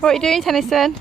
What are you doing, Tennison?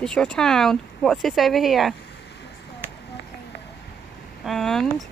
This your town? What's this over here? And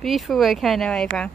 beautiful volcano, Ava.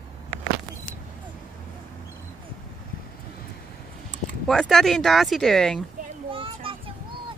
What's Daddy and Darcy doing? Getting water. That's a water.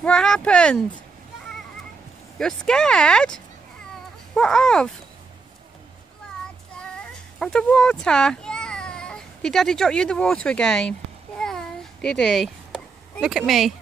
What happened? You're scared? What of? Of the water? Yeah. Did Daddy drop you in the water again? Yeah. Did he? Look at me.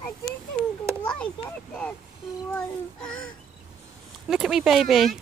Look at me, baby.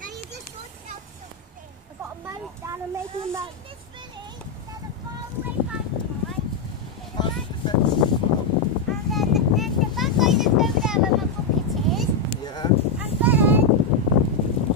Now you just want to know something. I've got a moat down. I'm making a moat. This village, there's a faraway bad And then there's the bad guy that's over there where my pocket is. Yeah. And then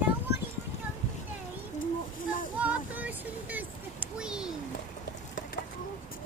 no one even knows the name. But one person does the queen.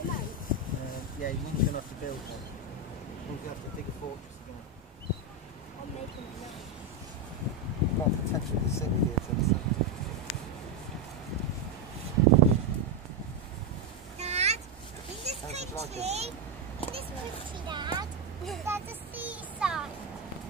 Uh, you mean you're gonna have to build one. You're gonna have to dig a fortress again. I'm making a moat. Got potential to here, Tennessee. Dad, in this country, like in this country, Dad, there's a seaside.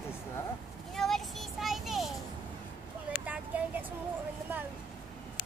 Is that? You know where the seaside is? Come on, Dad, go and get some water in the moat.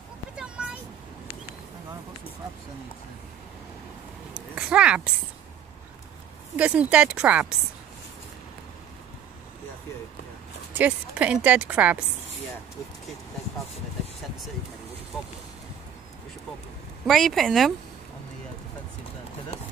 We'll put on my... Hang on, I've got some crabs I need Crabs. Got some dead crabs. Yeah, a few. Yeah. Just putting dead crabs. Yeah, with there's crabs in it. They the city, Kenny. What's your problem? What's your problem? Where are you putting them? On the uh, defensive uh, pillars.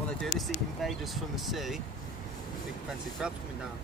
What they do, they see invaders from the sea. Big defensive crabs coming down.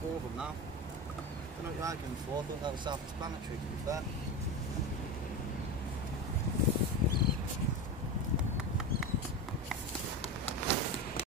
Four of them now. I don't know what you're arguing for. I thought that was self-explanatory, to be fair.